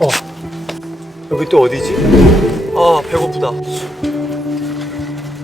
어 여기 또 어디지? 아 배고프다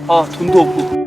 아 돈도 없고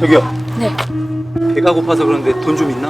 저기요 네. 배가 고파서 그런데 돈 좀 있나?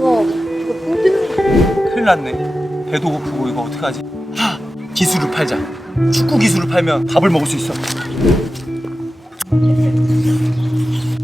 우와, 이거 뽕 큰일 났네 배도 고프고 이거 어떡하지? 하! 기술을 팔자 축구 기술을 팔면 밥을 먹을 수 있어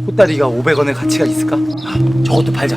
꽃다리가 500원의 가치가 있을까? 아, 저것도 팔자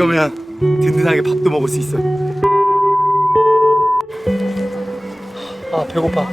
이거면 든든하게 밥도 먹을 수 있어 아 배고파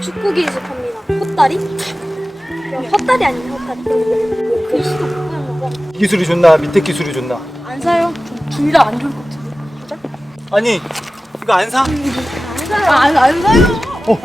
기술 팝니다. 헛다리? 그냥 헛다리 아니면 헛다리. 그 글씨도 못 보는 거. 기술이 좋나 밑에 기술이 좋나 안 사요? 둘 다 안 좋을 것 같은데. 아니 이거 안 사? 안 사요. 안, 안 사요. 어.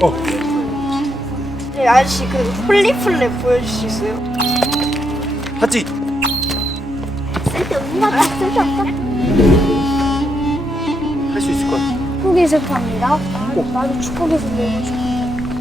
어. 네, 아저씨 그 홀리플레 보여줄 수 있어요? 봤지? 쓸데없는 거 같아. 쓸데없어. 할수 있을 거야 축구 기술 팝니다. 나도 축구 기술 배우고 싶어.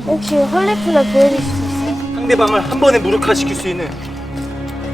혹시 홀리플레 보여줄 수 있어요? 상대방을 한 번에 무력화시킬 수 있는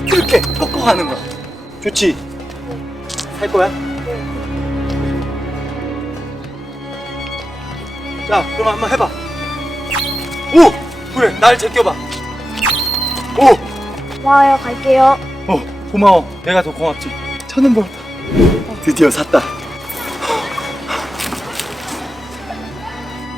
이렇게 꺾어 가는 거야. 좋지? 살 거야? 자, 그럼 한번 해봐. 오! 그래, 날 제껴봐. 오! 와요, 갈게요. 어, 고마워. 내가 더 고맙지. 천원 벌었다. 드디어 샀다.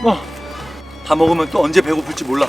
어, 다 먹으면 또 언제 배고플지 몰라.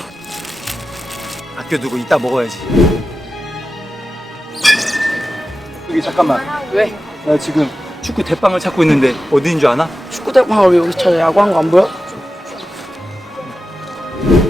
아껴두고 이따 먹어야지. 여기 잠깐만. 왜? 나 지금 축구 대빵을 찾고 있는데 어디인 줄 아나? 축구 대방을 왜 여기 찾아? 야구한 거 안 보여?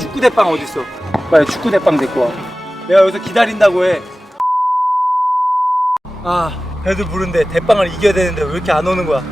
축구 대빵 어디 있어? 빨리 축구 대빵 데리고 와. 내가 여기서 기다린다고 해. 아, 배도 부른데 대빵을 이겨야 되는데 왜 이렇게 안 오는 거야?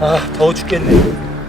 아, 더워 죽겠네.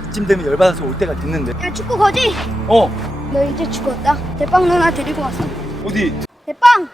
이쯤 되면 열받아서 올 때가 됐는데. 야, 축구 거지? 어, 너 이제 죽었다. 대빵 누나 데리고 왔어. 어디? 대빵!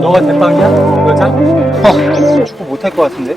너가 대빵이야? 여자? 어, 축구 못할 것 같은데?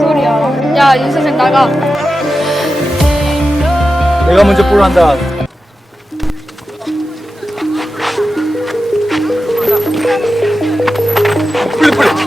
소리야. 야, 윤 선생 나가. 내가 먼저 볼 한다. 빨리 빨리.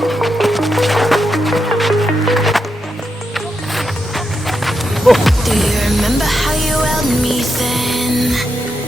Do you remember how you held me then?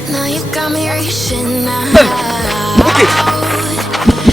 Now you got me reaching out. 오케이.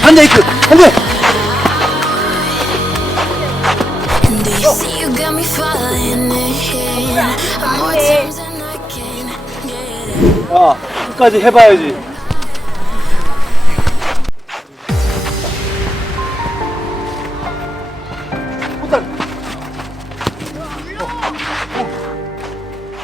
한자이크 한대. And do you see you got me falling in? Get 아, 끝까지 해봐야지. 어, 어.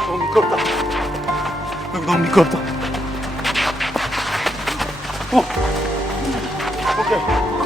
너무 미끄럽다. 여기. 어. 오케이.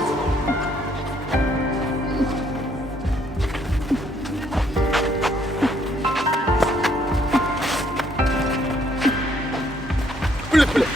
플리 플레.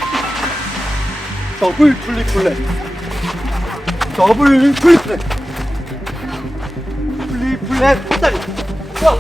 더블 플리 플레. 더블 플리 플레. 플리 플레 다리. 와.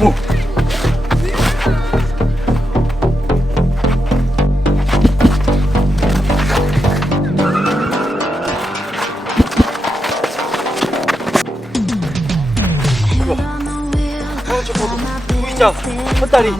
오. 자 헛다리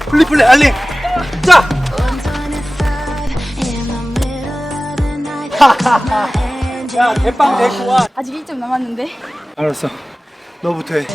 플리 플레 알리 자 야, 대빵 데리고 와. 아직 1점 남았는데. 알았어. 너부터 해.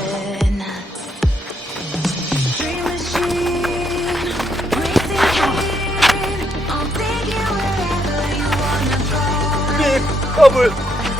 플립, 더블,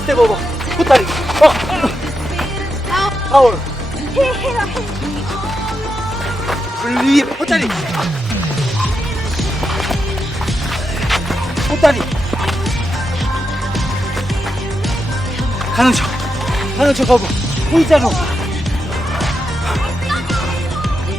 스텝 오버, 콧다리. 어. 파울. 플립, 콧다리. 콧다리. 가는 척. 가는 척하고. 보이자로.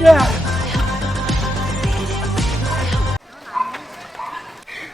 야.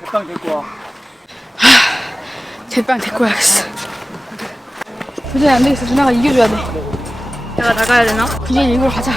대빵 데리고 와. 대빵 데리고 와야겠어. 도저히 안 되겠어. 준아가 이겨줘야 돼. 내가 나가야 되나? 이제 일부러 가자.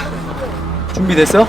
준비됐어?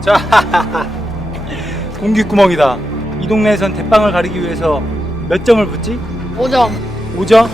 자, 공기구멍이다. 이 동네에선 대빵을 가리기 위해서 몇 점을 붙지? 5점. 5점?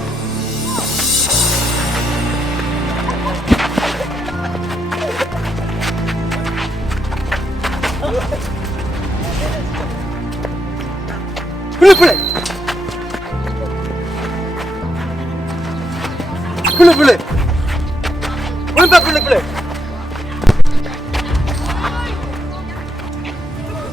플레이 플레이! 플레이 플레이! 오른발 플레이 플레이!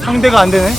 상대가 안 되네.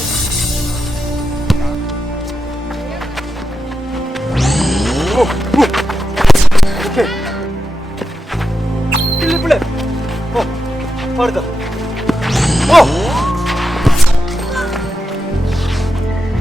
오, 오. 오케이. 플레이 플레이. 어, 빠르다. 어,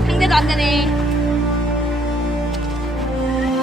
상대도 안 되네.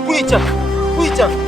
V자, V자.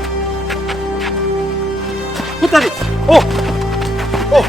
보따리. 어, 어.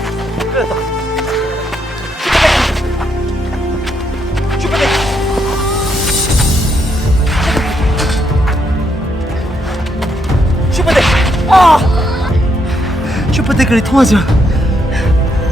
아, 슈퍼데이클이 통하죠.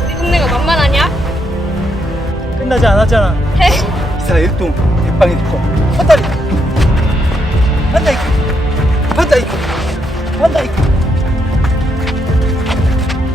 우리 동네가 만만하냐? 끝나지 않았잖아. 해. 이사 일동 대빵이 됐고 한다리 한다이크 한다이크 한다이크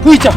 V자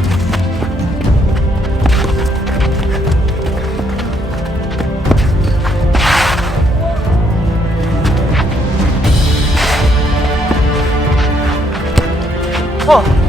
어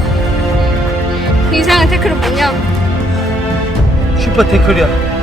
그 이상한 태클은 뭐냐? 슈퍼 태클이야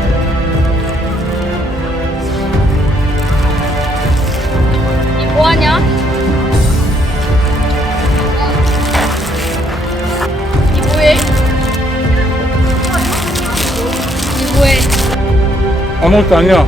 아무것도 아니야.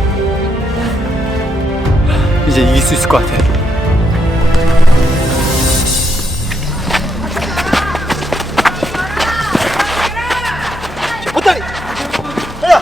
이제 이길 수 있을 것 같아. 보따리 야!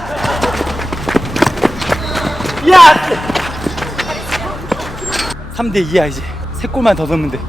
야! 3대 2야 이제. 세 골만 더 넣으면 돼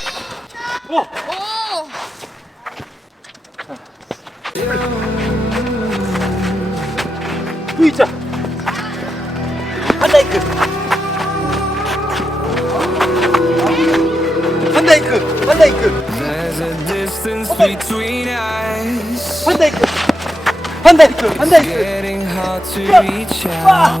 한다이크 getting hard to reach out.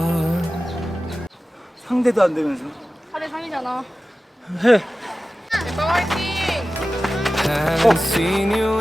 상대도 안 되면서 4대 3이잖아. 해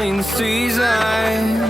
in seasons,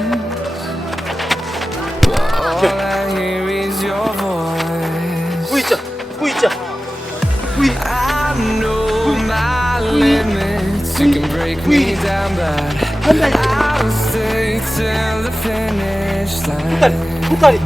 finish 보따리 line. 보따리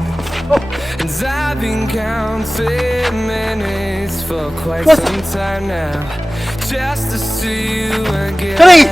어 And I've been counting minutes for quite Yes. some time now, just to see you again. Three.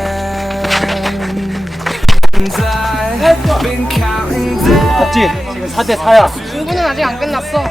And I've been counting down. 맞지? 지금 4대 4야 승부는 아직 안 끝났어.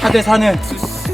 4대 4는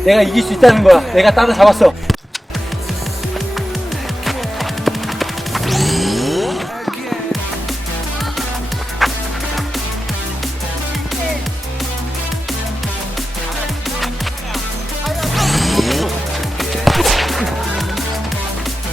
내가 이길 수 있다는 거야 내가 따라 잡았어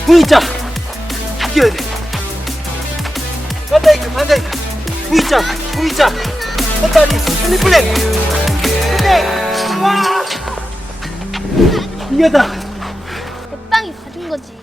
V자 이겨야 돼 반다이크 반다이크 V자 V자 헛다리 플리플렉 이겼다 대빵이 봐준 거지.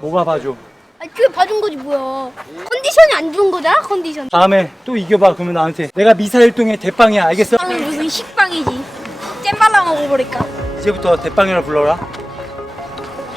뭐가 봐줘 아니 그게 봐준 거지 뭐야. 컨디션이 안 좋은 거잖아 컨디션. 다음에 또 이겨봐 그러면 나한테 내가 미사일동의 대빵이야 알겠어? 빵은 무슨 식빵이지. 잼 발라 먹어버릴까? 이제부터 대빵이라 불러라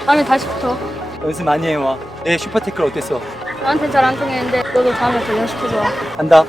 다음에 다시 붙어. 연습 많이 해와. 내 네, 슈퍼테클 어땠어? 나한테 잘 안 통했는데 너도 다음에 도전시켜줘. 간다.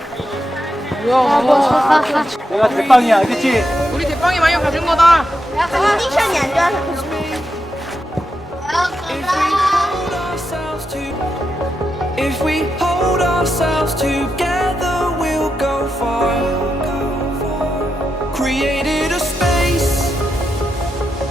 뭐야, 아, 뭐, 뭐야. 내가 대빵이야, 알겠지? 우리 대빵이 많이 가준 거다. 야, 컨디션이 안 좋아서 그래.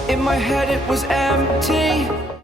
If my head, it was empty.